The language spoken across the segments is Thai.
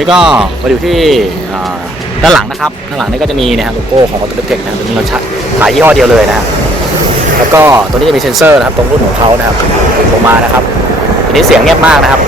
นี้ก็มาอยู่ที่ด้านหลังนะครับด้านหลังนี้ก็จะมีนะฮะโลโก้ของ a u t o t e c h นะครับตัวนี้เราขายยี่ห้อเดียวเลยนะฮะแล้วก็ตัวนี้จะมีเซ็นเซอร์นะครับตรงรุ่นของเขานะครับติดลงมานะครับอันนี้เสียงเงียบมากนะครับ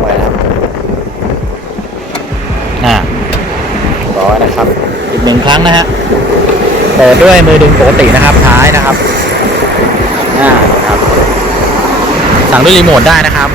ไว้นะครับอ่าร้อยนะครับอีกหนึ่งครั้งนะฮะเปิดด้วยมือดึงปกตินะครับท้ายนะครับอ่าครับสั่งด้วยรีโมทได้นะครับ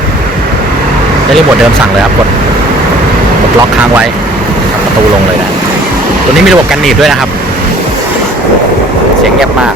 ใช้รีโมทเดิมสั่งเลยครับกดกดล็อกค้างไว้ประตูลงเลยนะ ตัวนี้มีระบบกันหนีบด้วยนะครับ เสียงเงียบมาก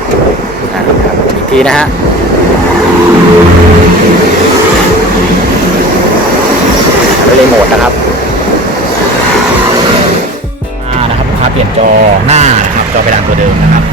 อ่าครับอีกทีนะฮะด้วยรีโมทนะครับมานะครับลูกค้าเปลี่ยนจอหน้านะครับจอไปดานตัวเดิมนะครับ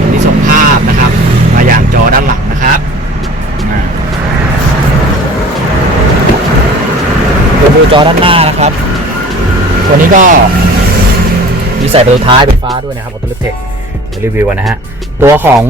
อันนี้ส่งภาพ ดูจอด้านหน้านะครับตัวนี้ก็มีใส่ประตูท้ายเป็นฟ้าด้วยนะครับออโตเล็กเทครีวิวกันนะฮะตัวของ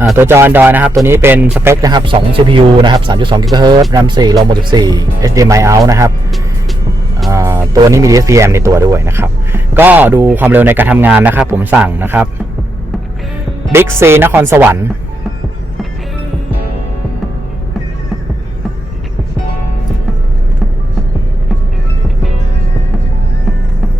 อตัวจอ Android นะครับ ตัวนี้เป็นสเปคนะครับ 2 CPU นะครับ 3.2 GHz RAM 4 ROM 64 HDMI out นะครับตัวนี้มี DSPM ในตัวด้วยนะครับ ก็ดูความเร็วในการทำงานนะครับ ผมสั่งนะครับ Big C นครสวรรค์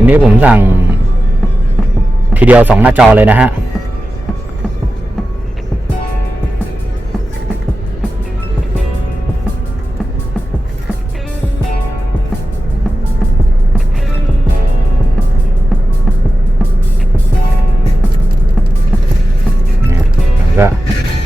อันนี้ผมสั่งทีเดียวสองหน้าจอเลยนะฮะ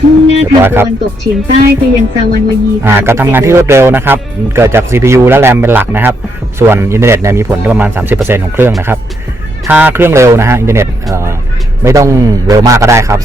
มุ่งหน้าเรียบร้ทาองยครัตะบวันตกเฉียงใต้ไปยังซาวันวายีอ่า31การทำงานที่รวดเร็วนะครับ เกิดจาก CPU และ RAM เป็นหลักนะครับ ส่วนอินเทอร์เน็ตเนี่ยมีผลประมาณ 30%ของเครื่องนะครับ ถ้าเครื่องเร็วนะฮะอินเทอร์เน็ตเอ่อไม่ต้องเร็วมากก็ได้ครับ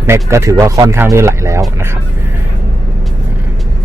4-10 เมกก็ถือว่าค่อนข้างลื่นไหลแล้วนะครับ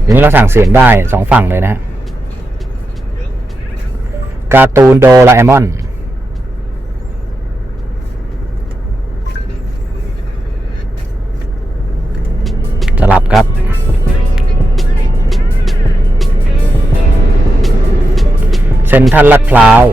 ทีนี้เราสั่งเสียงได้สองฝั่งเลยนะฮะการ์ตูนโดราเอมอน จะหลับ ครับ เซนทรัลลาดพร้าว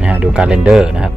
นะฮะดูการเรนเดอร์นะครับ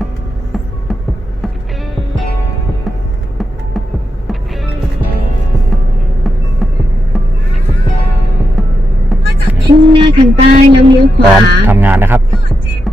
มุ่งหน้าทางใต้แล้วเลี้ยวขพร้อวามทำงานนะครับนะ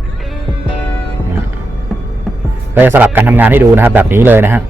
เราจะสลับการทำงานให้ดูนะครับ แบบนี้เลยนะฮะ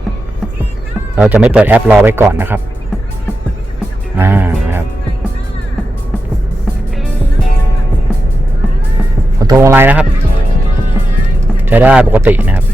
เราจะไม่เปิดแอปรอไว้ก่อนนะครับอ่านะครับคอนโทรลอะไรนะครับใช้ได้ปกตินะครับ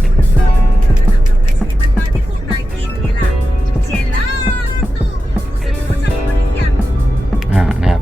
อ่านะครับ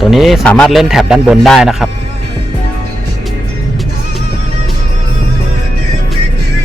ตัวนี้สามารถเล่นแท็บด้านบนได้นะครับ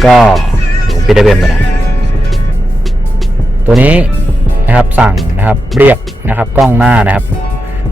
ก็ผมปิดได้เบมไปนะตัวนี้นะครับสั่งนะครับเรียกนะครับกล้องหน้านะครับ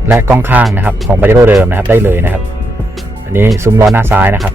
และกล้องข้างนะครับ ของปาเจโร่เดิมนะครับได้เลยนะครับ อันนี้ซุ้มล้อหน้าซ้ายนะครับ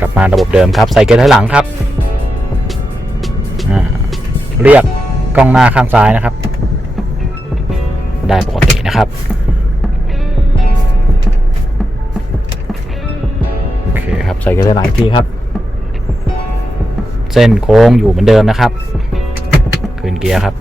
กลับมาระบบเดิมครับ ใส่เกียร์ถอยหลังครับเรียกกล้องหน้าข้างซ้ายนะครับ ได้ปกตินะครับโอเคครับใส่เกียร์ถอยหลังอีกทีครับ เส้นโค้งอยู่เหมือนเดิมนะครับ คืนเกียร์ครับ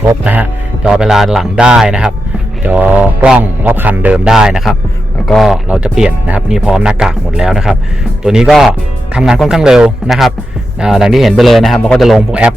ครบนะฮะจอเวลาหลังได้นะครับจอกล้องรอบคันเดิมได้นะครับ แล้วก็เราจะเปลี่ยนนะครับนี่พร้อมหน้ากากหมดแล้วนะครับ ตัวนี้ก็ทำงานค่อนข้างเร็วนะครับอ่าดังที่เห็นไปเลยนะครับเราก็จะลงพวกแอป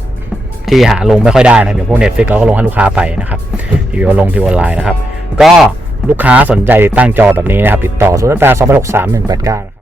ที่หาลงไม่ค่อยได้นะอย่างพวก Netflix เราก็ลงให้ลูกค้าไปนะครับทีวีลงทีวีออนไลน์นะครับ ก็ลูกค้าสนใจติดตั้งจอแบบนี้นะครับ ติดต่อ 0 8 2 6 3 1 8 9